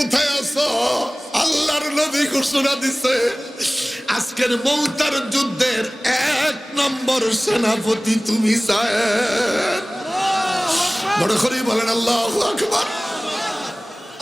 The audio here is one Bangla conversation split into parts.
কোথায় আছো? আল্লাহর নবী ঘোষণা দিছে, আজকের মৌতার যুদ্ধের এক নম্বর সেনাপতি তুমি বড় করে বলেন, আল্লাহ আকবার।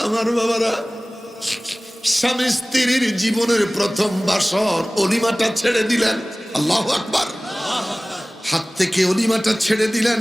আমার বাবারা, স্বামী স্ত্রীর জীবনের প্রথম বাসর অলিমাটা ছেড়ে দিলেন। আল্লাহ আকবার। হাত থেকে অলিমাটা ছেড়ে দিলেন।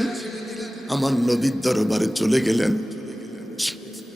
আমার নবীর দরবারে চলে গেলেন।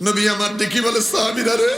নবী আমার দেখি বলে, সাহাবিরা রে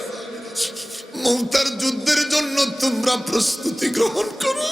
মৌতার যুদ্ধের জন্য তোমরা প্রস্তুতি গ্রহণ করো।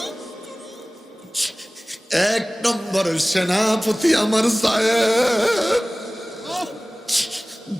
এক নম্বরের সেনাপতি আমার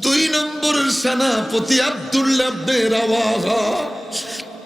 দুই নম্বরের সেনাপতি আব্দুল্লাহ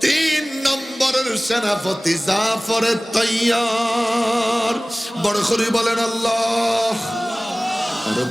তিন নম্বরের সেনাপতি জাফরের তৈয়ার বড় করে বলেন আল্লাহ।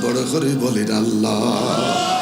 বড় করে বলেন আল্লাহ।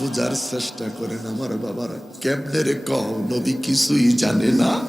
বুঝার চেষ্টা করেন আমার বাবারা। কেমনে রে কও, নবী কিছুই জানে না।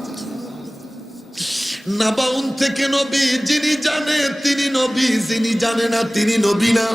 নাবাউন থেকে নবী যিনি জানে, তিনি নবী যিনি জানে না, তিনি নবী না।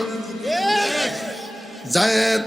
জায়েদ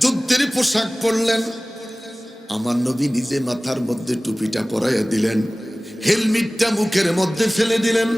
যুদ্ধের পোশাক পরলেন। আমার নবী নিজে মাথার মধ্যে টুপিটা পরাইয়া দিলেন। হেলমেটটা মুখের মধ্যে ফেলে দিলেন।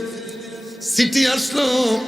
সিটি আসলো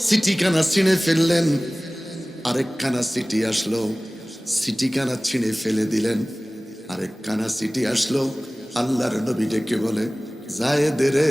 সিটি সিটিখানা ছিঁড়ে ফেললেন। আরেকখানা সিটি আসলো। সিটিখানা ছিঁড়ে ফেলে দিলেন। আরেকখানা সিটি আসলো। আল্লাহর নবী ডেকে বলে রে,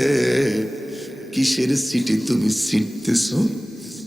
কিসের সিটি তুমি ছিটতেছ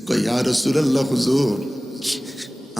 কই আর সুরাল্লাহ হুজুর,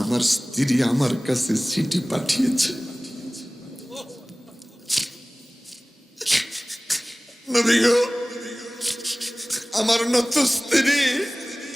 আমার স্ত্রী আমার কাছে সিটি পাঠিয়েছে। আমার নতুন স্ত্রী।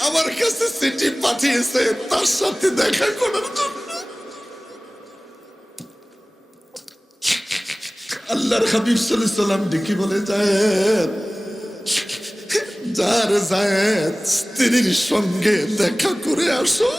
আমার কাছে চিঠি পাঠিয়েছে, তার সাথে দেখা করার জন্য। আল্লাহর হাবিব সাল্লাম ডেকে বলে যায় যার জায়েদ স্ত্রীর সঙ্গে দেখা করে আসো।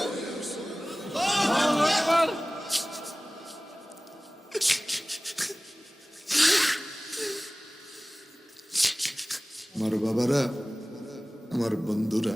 আমার বাবারা, আমার বন্ধুরা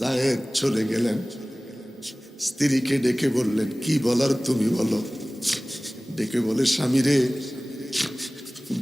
জায়েদ চলে গেলেন। স্ত্রীকে ডেকে বললেন, কি বলার তুমি বলো? ডেকে বলে, স্বামী রে,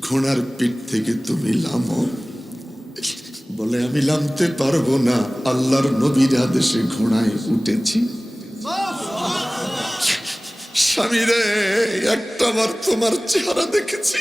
ঘোড়ার পিঠ থেকে তুমি লামো। বলে, আমি নামতে পারব না। আল্লাহর নবীর আদেশে ঘোড়ায় উঠেছি। স্বামী রে একটাবার তোমার চেহারা দেখেছি।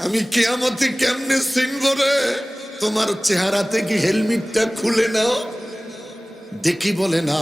আমি কেয়ামতে কেমনে চিনব রে? তোমার চেহারা থেকে হেলমেটটা খুলে নাও। দেখি বলে, না,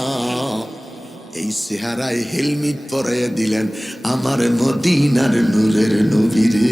এই চেহারায় হেলমেট পরাইয়া দিলেন আমার মদিনার নূরের নবীরে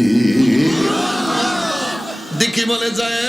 দেখি বলে, যায়,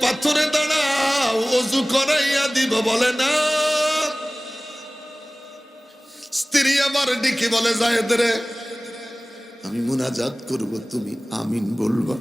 পাথরে দাঁড়াও, অজু করাইয়া দিব। বলে, না। স্ত্রী আমার ডেকে বলে, যায় রে, আমি মুনাজাত করব, তুমি আমিন বলবা।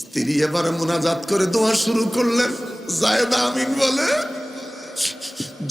স্ত্রী এবার মুনাজাত করে দোয়া শুরু করলেন। জায়দ আমিন বলে,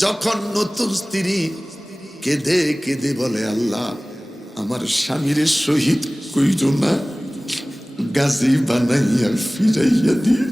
যখন নতুন স্ত্রী কেঁদে কেঁদে বলে, আল্লাহ, আমার স্বামীর শহীদ কইর না, গাজী বানাইয়া ফিরাইয়া দিয়ে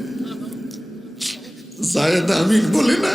জায়দ আমিন বলে, না।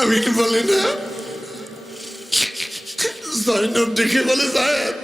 আমিন বলে, না। জয়নব দেখে বলে, জায়দ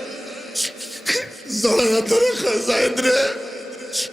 জায়দ রে।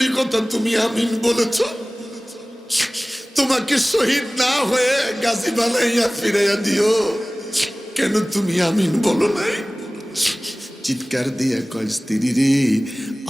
এই কথা তুমি আমিন বলেছ। তোমাকে শহীদ না হয়ে বানাইয়া ফিরাইয়া দিও। কেন তুমি আমিন বলো নাই? চিৎকার দিয়ে কয়, স্ত্রী রে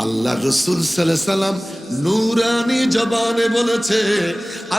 আল্লাহ রসুল সাল্লাম নুরানি জবানে বলেছে,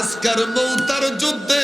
আজকার মৌতার যুদ্ধে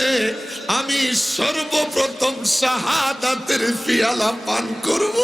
আমি সর্বপ্রথম শাহাদাতের পিয়ালা পান করব।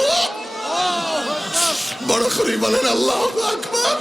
বড় বলেন, আল্লাহ আকবার।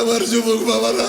আমার যুবক বাবারা,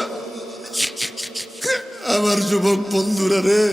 আমার যুবক বন্ধুরা রে,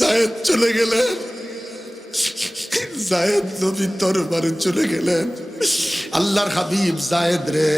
জায়েদ চলে গেলেন। জায়েদ নবী দরবারে চলে গেলেন। আল্লাহর হাবিব জায়েদ রে,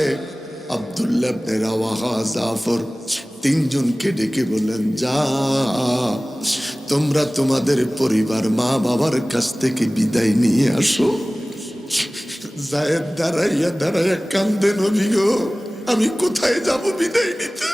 আব্দুল্লাহ রাওয়াহা, জাফর তিনজনকে ডেকে বললেন, যা, তোমরা তোমাদের পরিবার মা বাবার কাছ থেকে বিদায় নিয়ে আসো। জায়েদ দাঁড়াইয়া দাঁড়াইয়া কান্দে নবী আমি কোথায় যাব বিদায় নিতে?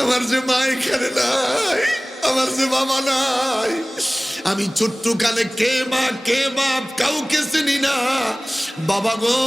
আমার যে মা এখানে নাই, আমার যে বাবা নাই। আমি ছোট্ট কালে কে মা, কে বাপ কাউকে চিনি না। বাবা গো,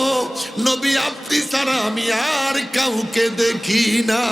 নবী আপনি ছাড়া আমি আর কাউকে দেখি না।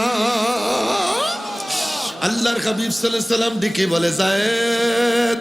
আল্লাহর হাবিব সাল্লাম ডেকে বলে, জায়েদ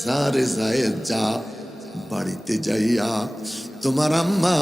সারে জায়েদ যা বাড়িতে যাইয়া তোমার আম্মা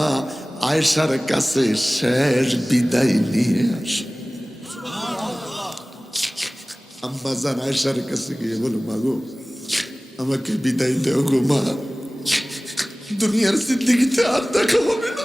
আয়েশার কাছে শেষ বিদায় নিয়ে আস। আম্মা জান আয়েশার কাছে গিয়ে বলো মাগো আমাকে বিদায় দেও গো, মা। দুনিয়ার জিন্দিগিতে আর দেখা হবে না।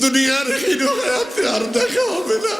দুনিয়ার হিরো হায়াতে আর দেখা হবে না।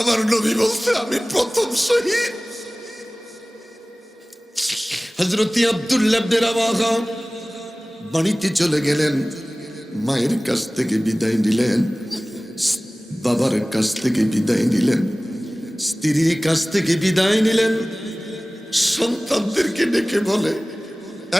আমার নবী বলছে, আমি প্রথম শহীদ। হজরতি আব্দুল্লাহ রাওয়াহা বাড়িতে চলে গেলেন, মায়ের কাছ থেকে বিদায় নিলেন, বাবার কাছ থেকে বিদায় নিলেন, স্ত্রীর কাছ থেকে বিদায় নিলেন। সন্তানদেরকে ডেকে বলে,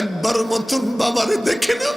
একবার মতন বাবারে দেখে না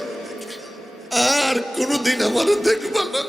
আর কোনোদিন আমারে দেখবা না।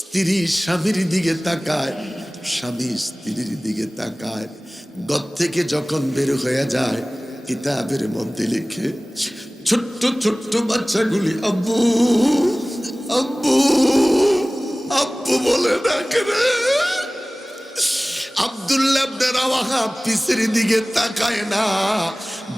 স্ত্রী স্বামীর দিকে তাকায়, স্বামী স্ত্রীর দিকে তাকায়। গদ থেকে যখন বের হয়ে যায়, কিতাবের মধ্যে লিখে, ছোট্ট ছোট্ট বাচ্চাগুলি, আব্বু আব্বু আব্বু বলে ডাকে রে। আব্দুল্লাহ পিসের দিকে তাকায় না।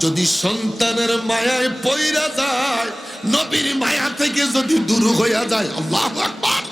যদি সন্তানের মায়ায় পইরা যায়, নবীর মায়া থেকে যদি দূর হইয়া যায়, আল্লাহ আকবার।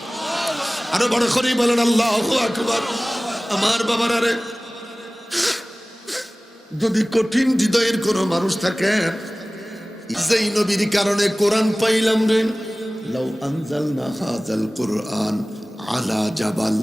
আরও বড় করে বলেন, আল্লাহ আকবার। আমার বাবার আরে যদি কঠিন হৃদয়ের কোন মানুষ থাকে, যেই নবীর কারণে কোরআন পাইলাম রে, লাউ আনজালনা হাযাল কুরআন আলা জাবাল।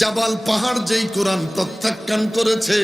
জাবাল পাহাড় যেই কোরআন প্রত্যাখ্যান করেছে,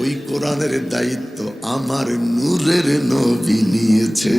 ওই কোরআনের দায়িত্ব আমার নূরের নবী নিয়েছে।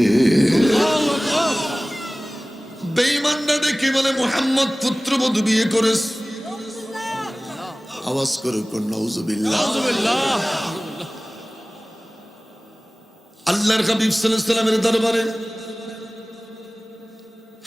বলে, মোহাম্মদ বিয়ে আওয়াজ করে আল্লাহর হাবিব দরবারে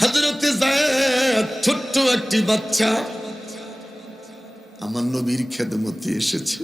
হযরতে যায়েদ ছোট্ট একটি বাচ্চা আমার নবীর খেদমতে এসেছে।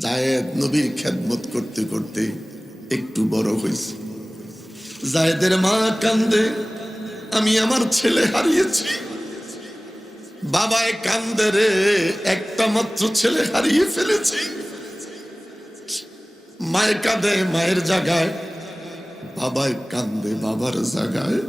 জায়েদ নবীর খেদমত করতে করতে একটু বড় হয়েছে। জায়েদের মা কান্দে, আমি আমার ছেলে হারিয়েছি। বাবায় কান্দে রে, একটা মাত্র ছেলে হারিয়ে ফেলেছি। মায়ের কাঁদে মায়ের জায়গায় বাবায় কান্দে বাবার জায়গায়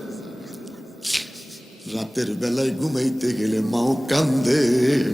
রাতের বেলায় ঘুমাইতে গেলে মাও কান্দে,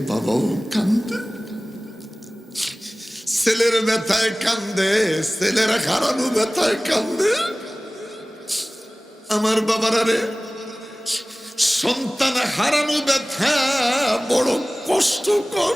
বাবাও কান্দে। ছেলের ব্যথায় কান্দে, ছেলেরা হারানো ব্যথায় কান্দে। আমার বাবারা রে সন্তান হারানো ব্যথা বড় কষ্টকর।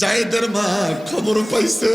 জায়েদের মা খবর পাইছে,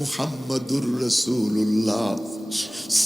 মুহাম্মাদুর রাসূলুল্লাহ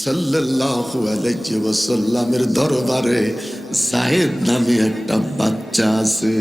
সাল্লাল্লাহু আলাইহি ওয়াসাল্লামের দরবারে জায়েদ নামে একটা বাচ্চা আছে।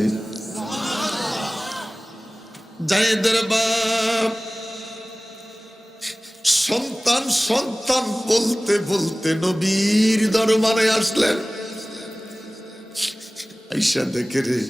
জায়েদের বাপ সন্তান সন্তান বলতে বলতে নবীর দরবারে আসলেন। আইসা দেখে রে,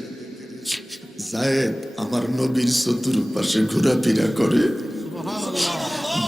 জায়েদ আমার নবীর চতুর্পাশে ঘোরাফেরা করে।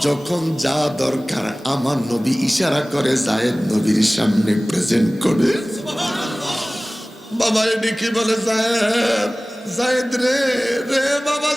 যখন যা দরকার আমার নবী ইশারা করে, জায়েদ নবীর সামনে প্রেজেন্ট করে। বাবা ডেকে বলে, জায়েদ জায়েদ রে রে বাবা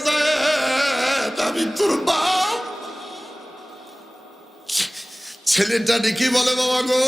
ছেলেটা ডেকে বলে, বাবা গো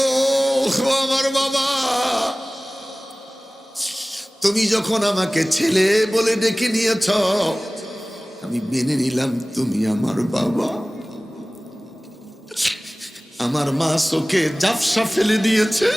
আমার বাবা। তুমি যখন আমাকে ছেলে বলে ডেকে নিয়েছ, আমি মেনে নিলাম তুমি আমার বাবা। আমার মা চোখে জাফসা ফেলে দিয়েছে।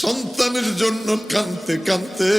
সন্তানের জন্য কানতে কানতে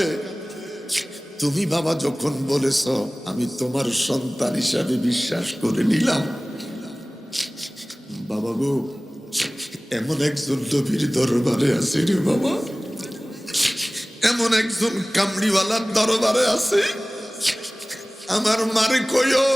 তুমি বাবা যখন বলেছ, আমি তোমার সন্তান হিসাবে বিশ্বাস করে নিলাম। বাবা গো এমন একজন নবীর দরবারে আছে রে বাবা। এমন একজন কামড়িওয়ালার দরবারে আছে। আমার মার কইও,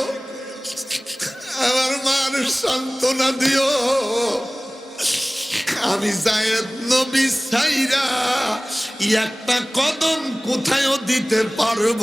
আমার মার সান্ত্বনা দিও। আমি জায়েদ নবী সাইরা একটা কদম কোথায়ও দিতে পারব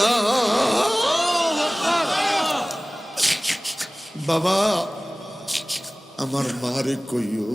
না। বাবা আমার মারে কইও,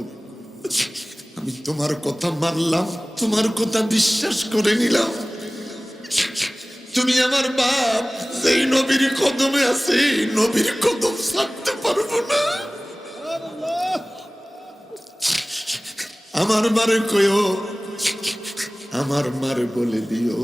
আমি তোমার কথা মানলাম, তোমার কথা বিশ্বাস করে নিলাম। তুমি আমার বাপ, যেই নবীর কদমে আছে নবীর কদম ছাড়তে পারব না। আমার মারে কইও, আমার মারে বলে দিও,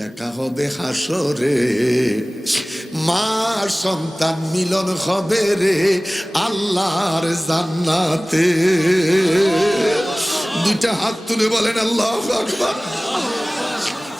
দেখা হবে হাসরে। মা সন্তান মিলন হবে রে আল্লাহর জান্নাতে। দুইটা হাত তুলে বলেন আল্লাহ আকবার।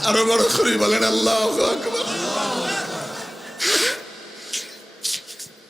আরও বড় করে বলেন আল্লাহ আকবার।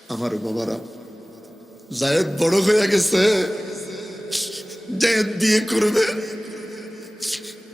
আমার বাবারা, জায়েদ বড় হয়ে গেছে। জায়েদ বিয়ে করবে।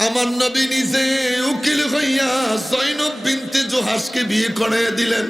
আমার নবী নিজে উকিল হইয়া জৈনব বিনতে জোহাসকে বিয়ে করে দিলেন।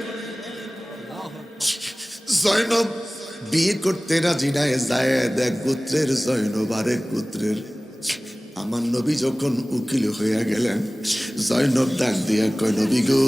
জৈনব বিয়ে করতে রাজি নাই, জায়েদ এক গোত্রের জৈনব আরেক গোত্রের আমার নবী যখন উকিল হইয়া গেলেন জৈনব ডাক দিয়া কয়, নবী গো,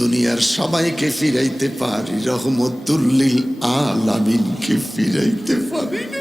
দুনিয়ার সবাইকে ফিরাইতে পারি, রহমতুল্লিল আলামিনকে ফিরাইতে পারি না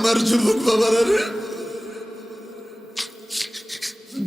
আমার যুবক বাবারা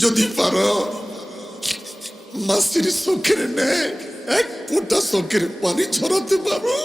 যদি পারো, মাসির চোখের নেয় এক ফোঁটা চোখের পানি ছড়াতে পারো,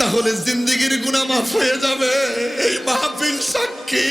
তাহলে জিন্দগির গুণা মাফ হয়ে যাবে। এই মাহফিল সাক্ষী,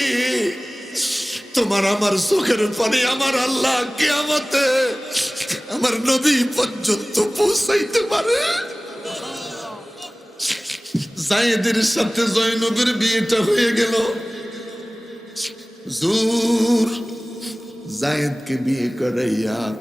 তোমার আমার চোখের পানি আমার আল্লাহ কেয়ামতে আমার নবী পর্যন্ত পৌঁছাইতে পারে। জায়েদের সাথে জয়নবের বিয়েটা হয়ে গেল। জুর জায়েদকে বিয়ে করাইয়া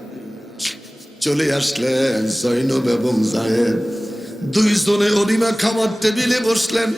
চলে আসলেন জৈনব এবং জায়েদ। দুইজনে অরিমা খাবার টেবিলে বসলেন।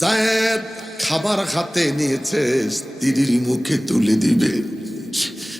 জায়েদ খাবার হাতে নিয়েছে, স্ত্রীর মুখে তুলে দিবে।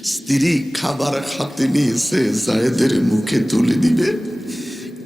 স্ত্রী খাবার হাতে নিয়েছে, জায়েদের মুখে তুলে দিবে।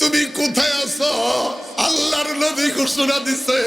তুমি কোথায় আছো? আল্লাহর নবী ঘোষণা দিছে,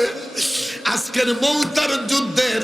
আজকের মৌতার যুদ্ধের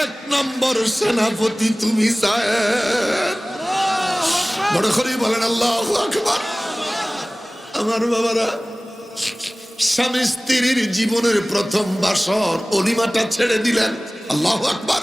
এক নম্বর সেনাপতি তুমি বড় করে বলেন, আল্লাহ আকবার। আমার বাবারা, স্বামী স্ত্রীর জীবনের প্রথম বাসর অলিমাটা ছেড়ে দিলেন। আল্লাহ আকবার।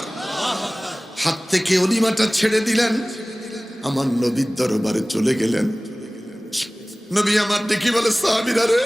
হাত থেকে অলিমাটা ছেড়ে দিলেন। আমার নবীর দরবারে চলে গেলেন। নবী আমার দেখি বলে, সাহাবিরা রে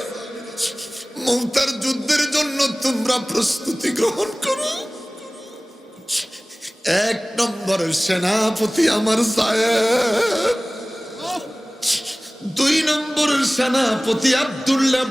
মৌতার যুদ্ধের জন্য তোমরা প্রস্তুতি গ্রহণ করো। এক নম্বরের সেনাপতি আমার দুই নম্বরের সেনাপতি আব্দুল্লাহ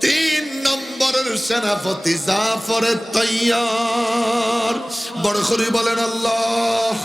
তিন নম্বরের সেনাপতি জাফরের তৈয়ার। বড় করে বলেন আল্লাহ।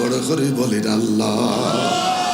বড় করে বলেন আল্লাহ।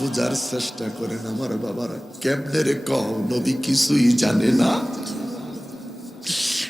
বুঝার চেষ্টা করেন আমার বাবারা। কেমনে কও, নবী কিছুই জানে না।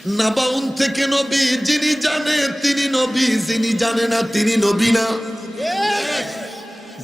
নাবাউন থেকে নবী যিনি জানে, তিনি নবী যিনি জানে না, তিনি নবী না।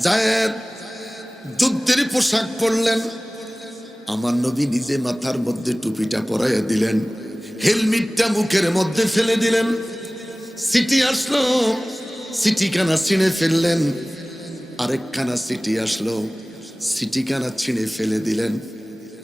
জায়েদ, যুদ্ধের পোশাক পরলেন। আমার নবী নিজে মাথার মধ্যে টুপিটা পরাইয়া দিলেন। হেলমেটটা মুখের মধ্যে ফেলে দিলেন। সিটি আসলো, সিটিখানা ছিঁড়ে ফেললেন। আরেকখানা সিটি আসলো। সিটিখানা ছিঁড়ে ফেলে দিলেন।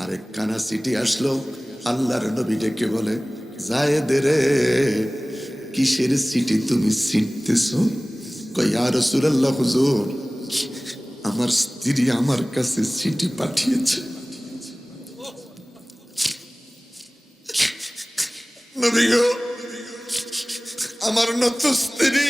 আরেকখানা সিটি আসলো। আল্লাহর নবী ডেকে বলে, জায়েদ রে, কিসের সিটি তুমি ছিটতেছ কই আর রসুল্লাহ হুজুর, আমার স্ত্রী আমার কাছে সিটি পাঠিয়েছে। নবী গো, আমার নত স্ত্রী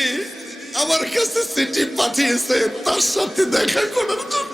আমার কাছে চিঠি পাঠিয়েছে, তার সাথে দেখা করার জন্য।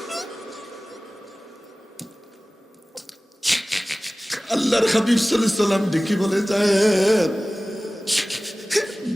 আল্লাহর হাবিব সাল্লাম ডেকে বলে যায়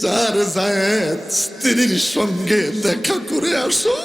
যার যায় স্ত্রীর সঙ্গে দেখা করে আসো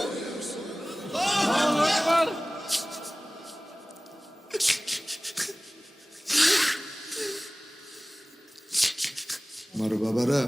আমার বাবারা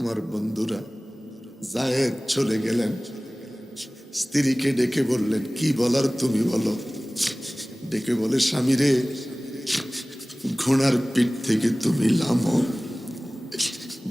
আমার বন্ধুরা জায়েদ চলে গেলেন। স্ত্রীকে ডেকে বললেন, কি বলার তুমি বলো? ডেকে বলে, স্বামী রে, ঘোড়ার পিঠ থেকে তুমি লামো।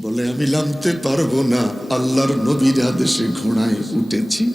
বলে, আমি নামতে পারব না, আল্লাহর নবীর আদেশে ঘোড়ায় উঠেছি।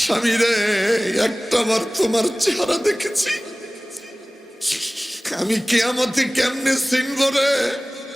স্বামী রে, একটা বার তোমার চেহারা দেখেছি। আমি কেয়ামতে কেমনে চিনব রে?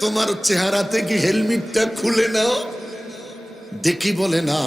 তোমার চেহারা থেকে হেলমেটটা খুলে নাও। দেখি বলে, না,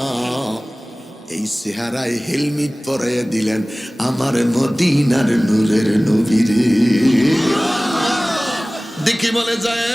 এই চেহারায় হেলমেট পরাইয়া দিলেন আমার মদিনার নূরের নবীরে দেখি বলে, যায়,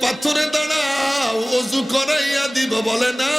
পাথরে দাঁড়াও, অজু করাইয়া দিব। বলে, না।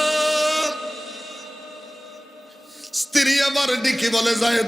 স্ত্রী আমার ডেকে বলে যায়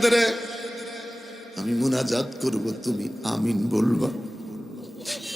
আমি মুনাজাত করব, তুমি আমিন বলবা।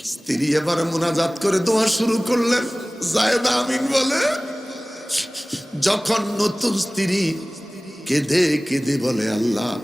স্ত্রী এবার মুনাজাত করে দোয়া শুরু করলেন জায়দা আমিন বলে। যখন নতুন স্ত্রী কেঁদে কেঁদে বলে, আল্লাহ,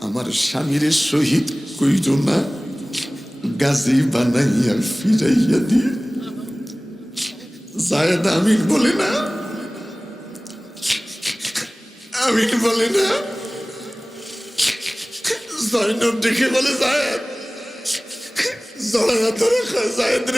আমার স্বামীর শহীদ কইর না, গাজী বানাইয়া ফিরাইয়া দিয়ে জায়দা আমিন বলে না। আমিন বলে না। জয়নব দেখে বলে জায়দ জড়াইয়া ধরে জায়দ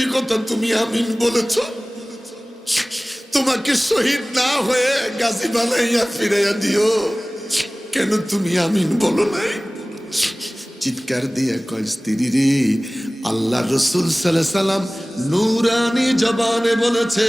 এই কথা তুমি আমিন বলেছ তোমাকে শহীদ না হয়ে গাজী বানাইয়া ফিরাইয়া দিও কেন তুমি আমিন বলো নাই চিৎকার দিয়ে কয় স্ত্রী রে আল্লাহ রসুল সাল্লাম নুরানি জবানে বলেছে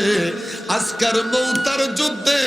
আজকার মৌতার যুদ্ধে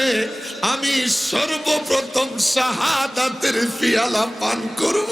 আমি সর্বপ্রথম শাহাদাতের পিয়ালা পান করব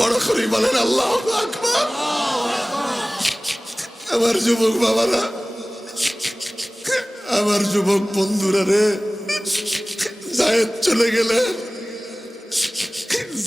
বড় করে বলেন, আল্লাহ আমার যুবক বাবারা, আমার যুবক বন্ধুরা রে, জায়েদ চলে গেলেন।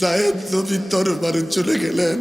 জায়েদ নবীর দরবারে চলে গেলেন।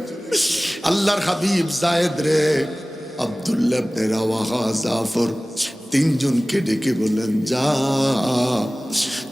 আল্লাহর হাবিব জায়েদ রে, আব্দুল্লাহ রাওয়াহা, জাফর, তিনজনকে ডেকে বললেন, যা,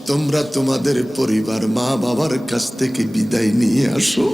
তোমরা তোমাদের পরিবার মা বাবার কাছ থেকে বিদায় নিয়ে আসো।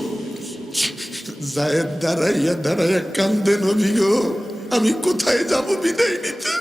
জায়েদ দাঁড়াইয়া দাঁড়াইয়া কান্দে নবী গো। আমি কোথায় যাব বিদায় নিতে?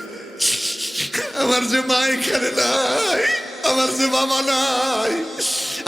আমার যে মা এখানে নাই, আমার যে বাবা নাই।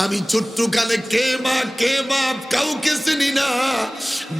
আমি ছোট্ট কালে কে মা, কে বাপ কাউকে চিনি না।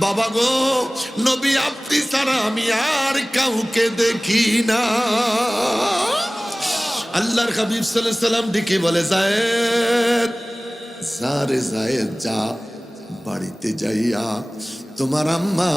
বাবা গো, নবী আপনি ছাড়া আমি আর কাউকে দেখি না। আল্লাহর হাবিব সাল্লাম ডেকে বলে, জায়েদ যা রে যা বাড়িতে যাইয়া তোমার আম্মা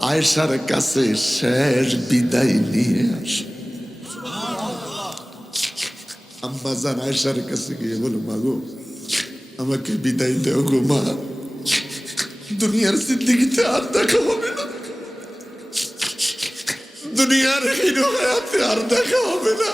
আয়েশার কাছে শেষ বিদায় নিয়ে আসো। আম্মা জান আয়েশার কাছে গিয়ে বলো মাগো আমাকে বিদায় দেও গো, মা। দুনিয়ার জিন্দগিতে আর দেখা হবে না। দুনিয়ার হিরো হায়াতে আর দেখা হবে না।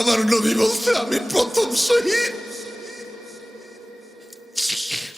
আমার নবী বলছে, আমি প্রথম শহীদ।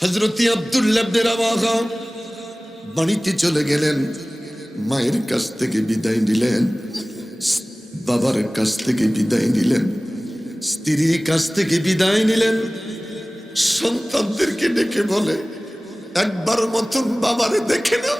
হজরতি আব্দুল্লাহ রাওয়াহা বাড়িতে চলে গেলেন, মায়ের কাছ থেকে বিদায় নিলেন, বাবার কাছ থেকে বিদায় নিলেন, স্ত্রীর কাছ থেকে বিদায় নিলেন। সন্তানদেরকে ডেকে বলে, একবার মতন বাবারে দেখে না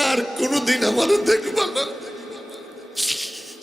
আর কোনোদিন আমার দেখবা না।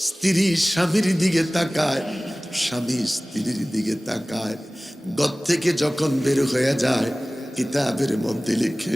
স্ত্রী স্বামীর দিকে তাকায়, স্বামী স্ত্রীর দিকে তাকায়। গদ থেকে যখন বের হয়ে যায়, কিতাবের মধ্যে লিখে,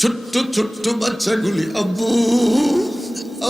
ছোট্ট ছোট্ট বাচ্চাগুলি, আব্বু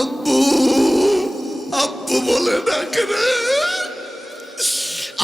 আব্বু আব্বু বলে ডাকে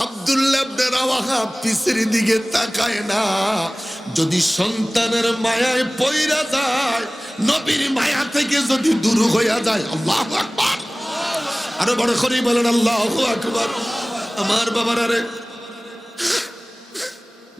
আব্দুল্লাহ পিসের দিকে তাকায় না। যদি সন্তানের মায়ায় পইরা যায়, নবীর মায়া থেকে যদি দূর হইয়া যায়, আল্লাহ আকবার। আরও বড় করেই বলেন, আল্লাহ আকবার। আমার বাবার আরে,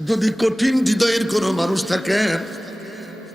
যদি কঠিন হৃদয়ের কোনো মানুষ থাকেন,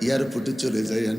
এয়ারপোর্টে চলে যায়েন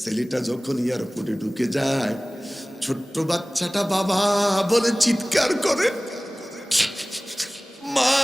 ছেলেটা যখন এয়ারপোর্টে ঢুকে যায়, ছোট্ট বাচ্চাটা বাবা বলে চিৎকার করে। মা,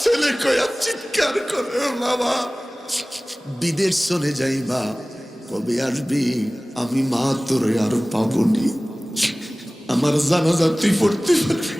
ছেলে কয়া চিৎকার করে বাবা। বিদেশ চলে যাই বা কবে আসবি? আমি মা তোরে আর পাবনি আমার জানাজা তুই পড়তে পারবি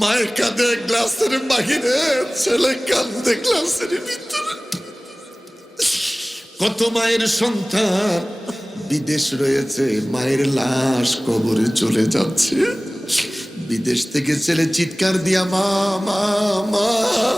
মায়ের কাঁদে গ্লাসের বাহিরে, ছেলে কান্দে গ্লাসের ভিতরে। কত মায়ের সন্তান, বিদেশ রয়েছে, মায়ের লাশ কবরে চলে যাচ্ছে। বিদেশ থেকে ছেলে চিৎকার দিয়া, মা মা মা,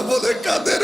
বলে কাঁদে।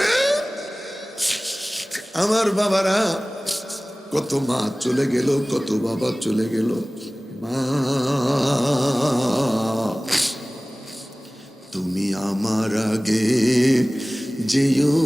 আমার বাবারা, কত মা চলে গেল, কত বাবা চলে গেল। মা, তুমি আমার আগে যেও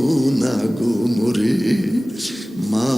না গো মোরে। মা,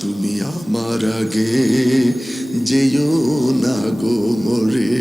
তুমি আমার আগে যেও না গো মোরে।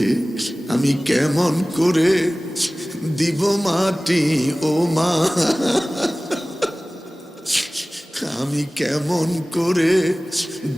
আমি কেমন করে দিব মাটি ও মা? কেমন করে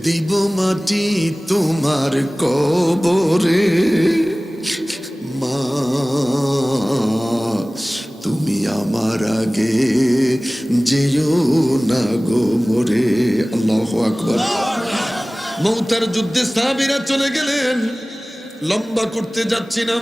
দিব মাটি তোমার কবরে? মা, তুমি আমার আগে যেও না গো মোরে। আল্লাহ আকবর। মৌতার যুদ্ধে সাহাবিরা চলে গেলেন। লম্বা করতে যাচ্ছি না।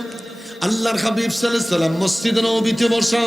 আল্লাহর হাবিব সাল্লাম মসজিদ নবীতে বসা।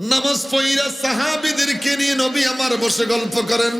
নামাজ পড়িরা সাহাবীদেরকে নিয়ে নবী আমার বসে গল্প করেন।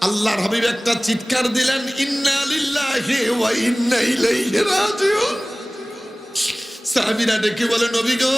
আল্লাহর হাবিব একটা চিৎকার দিলেন, ইন্না লিল্লাহি ওয়া ইন্না ইলাইহি রাজিউন। সাহাবীরা ডেকে বলে, নবী গো,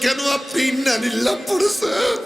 কেন আপনি ইন্না লিল্লাহ পড়েছেন?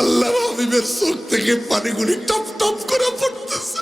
আল্লাহর হাবিবের চোখ থেকে পানিগুলি টপ টপ করে পড়তেছে।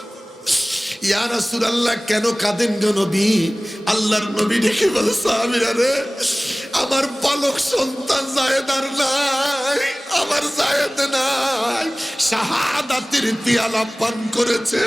ইয়া রাসূলুল্লাহ, কেন কাঁদেন গো নবী? আল্লাহর নবী ডেকে বলে, সাহাবীরা রে আমার পালক সন্তান জায়েদার নাই, আমার জায়েদ নাই। শাহাদাতের পিয়ালা পান করেছে।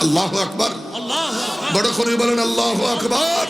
আল্লাহ আকবার। বড় করে বলেন, আল্লাহ আকবার।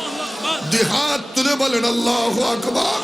দুই হাত তুলে বলেন, আল্লাহ আকবার।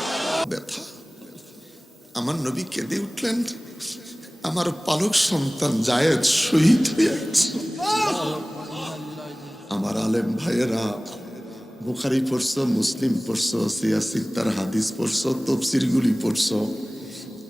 ব্যথা। আমার নবী কেঁদে উঠলেন। আমার পালক সন্তান জায়েদ শহীদ হয়ে আমার আলেম ভাইয়েরা বুখারি পড়ছো, মুসলিম পড়ছো, সিয়াসির তার হাদিস পড়ছো তফসির গুলি পড়ছো।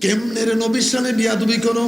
কেমনে রে নবীর সামনে বিয়াদবি করো?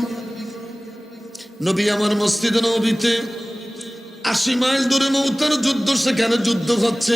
নবী আমার মসজিদ নবীতে আশি মাইল দূরে মৌতার যুদ্ধ, সেখানে যুদ্ধ হচ্ছে।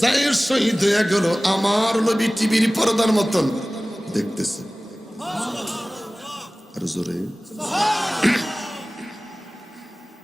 জায়ের শহীদ হয়ে গেল আমার নবী টিভির পর্দার মতন। দেখতেছে। আর জোরে।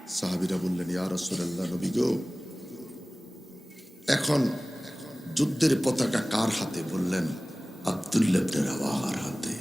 সাহাবিরা বললেন, ইয়া রাসূলুল্লাহ, নবী গো এখন যুদ্ধের পতাকা কার হাতে বললেন? আব্দুল্লাহ ইবনে হাতে।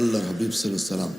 আল্লাহ হাবিব সাল্লাম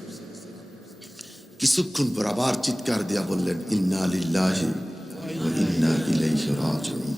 কিছুক্ষণ পর আবার চিৎকার দিয়া বললেন, ইন্না লিল্লাহি ওয়া ইন্না ইলাইহি রাজিউন।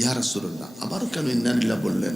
ইয়া আবারও কেন ইন্না লিল্লাহ বললেন?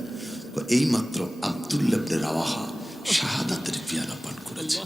এই মাত্র আব্দুল্লাহ ইবনে রাওয়াহা শাহাদাতের পিয়ালা পান করেছে।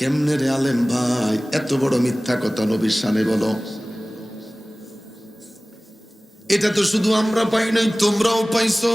কেমনে রে আলেম ভাই? এত বড় মিথ্যা কথা নবীর সামনে বলো। এটা তো শুধু আমরা পাই নাই, তোমরাও পাইছো।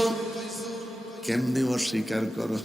কেমনে অস্বীকার করো?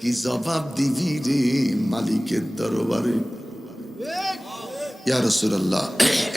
কি জবাব দিবি রে মালিকের দরবারে?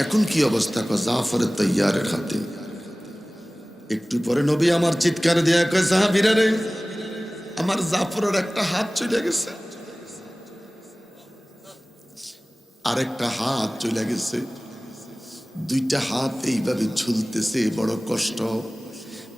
এখন কি অবস্থা কয় জাফরের তৈয়ারের হাতে? একটু পরে নবী আমার চিৎকার দেয়া কয় সাহাবীরা রে, আমার জাফরের একটা হাত চলে গেছে। আরেকটা হাত চলে গেছে। দুইটা হাত এইভাবে ঝুলতেছে, বড় কষ্ট।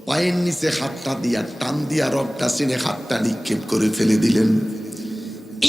পায়ের নিচে হাতটা দিয়া, টান দিয়া রকটা চিনে হাতটা নিক্ষেপ করে ফেলে দিলেন।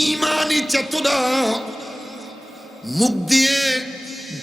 ইমানি চেতনা, মুখ দিয়ে,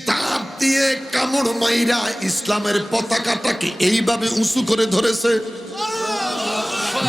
দাঁত দিয়ে কামড় মাইরা ইসলামের পতাকাটাকে এইভাবে উঁচু করে ধরেছে।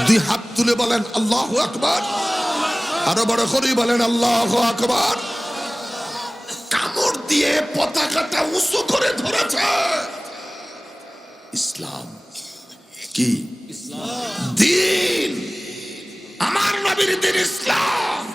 দুই হাত তুলে বলেন, আল্লাহ আকবার। আরও বড় করে বলেন, আল্লাহ আকবার। দিয়ে পতাকাটা উঁচু করে ধরেছে। ইসলাম কি? দিন। আমার নবীর দিন ইসলাম।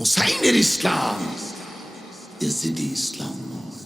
হুসাইনের ইসলাম। এজিদি ইসলাম নয়।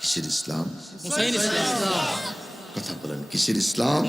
কিসের ইসলাম? কথা বলেন কিসের ইসলাম।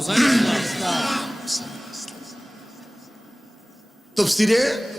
তফসিরে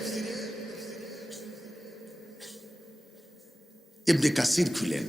ইবনে কাসির খুলেন।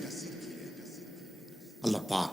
আল্লাহ পাক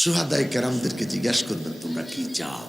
সুহাদাই কেরামদেরকে জিজ্ঞাসা করবেন, তোমরা কি চাও?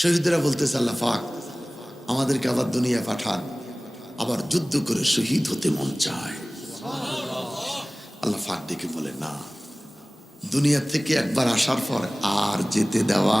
শহীদরা বলতেছে, আল্লাহ পাক, আমাদেরকে আবার দুনিয়া পাঠান। আবার যুদ্ধ করে শহীদ হতে মন চায়। আল্লাহ পাক ডেকে বলে না, দুনিয়া থেকে একবার আসার পর আর যেতে দেওয়া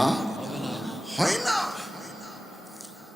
হয় না।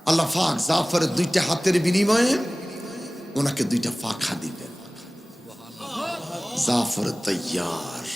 আল্লাহ ফাক জাফরের দুইটা হাতের বিনিময়ে ওনাকে দুইটা পাখা দিবেন। জাফর তৈয়ার।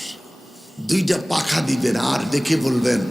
দুইটা পাখা দিবেন, আর দেখে বলবেন,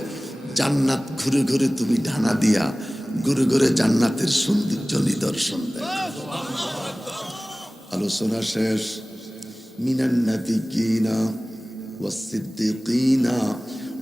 জান্নাত ঘুরে ঘুরে তুমি ডানা দিয়া ঘুরে ঘুরে জান্নাতের সৌন্দর্য নিদর্শন দেখ আলোচনা শেষ। মিনান নাবিকিনা ওয়াসিদ্দিকিনা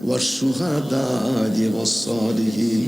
ওয়াশুহাদাই ওয়াসসালিহিন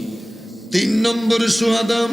তিন নম্বর সুহাদাম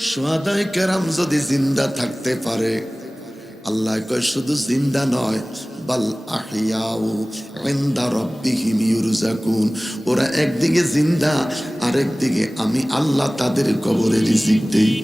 সুহাদায় কেরাম যদি জিন্দা থাকতে পারে, আল্লাহ কয়, শুধু জিন্দা নয়, বাল আহিয়াও ইনদা রাব্বিহিম ইউরজাকুন। ওরা একদিকে জিন্দা, আরেকদিকে আমি আল্লাহ তাদের কবরে রিজিক দেই।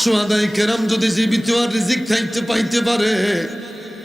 সুহাদায় কেরাম যদি জীবিত আর রিজিক খাইতে পাইতে পারে,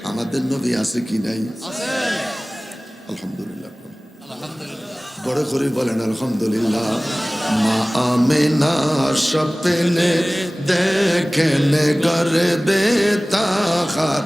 আমাদের নবী আছে কি নাই? আলহামদুলিল্লাহ। বড় করে বলেন, আলহামদুলিল্লাহ। মা আমেনা স্বপ্নে দেখেন গর্বে তাহার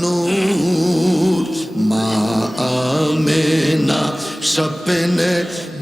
নূর। মা আমেনা স্বপ্নে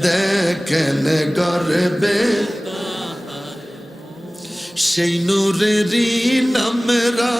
দেখেন গর্বে সেই নূরেরই নামরা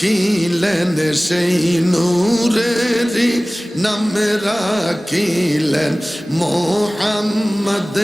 কিলেন সেই নূরেরই নামরা কিলেন মোহাম্মদ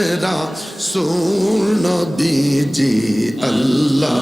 রাসূল নবীজি আল্লাহ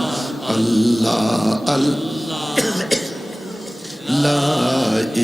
আল্লাহ আল্লাহ লা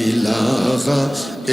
ইলাহা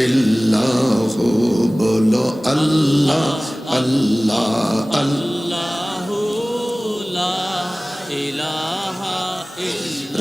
ইল্লাহু বলো আল্লাহ আল্লাহ আল্লাহ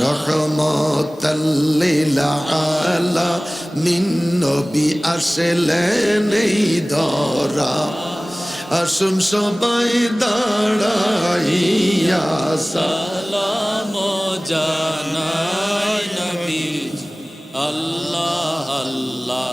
রহমতাল্লিল আলামিন নবী আসলেন এই ধরা আসুন সবাই দাঁড়াইয়া সালাম জানাই নবী। আল্লাহ আল্লাহ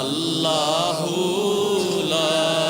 আল্লাহু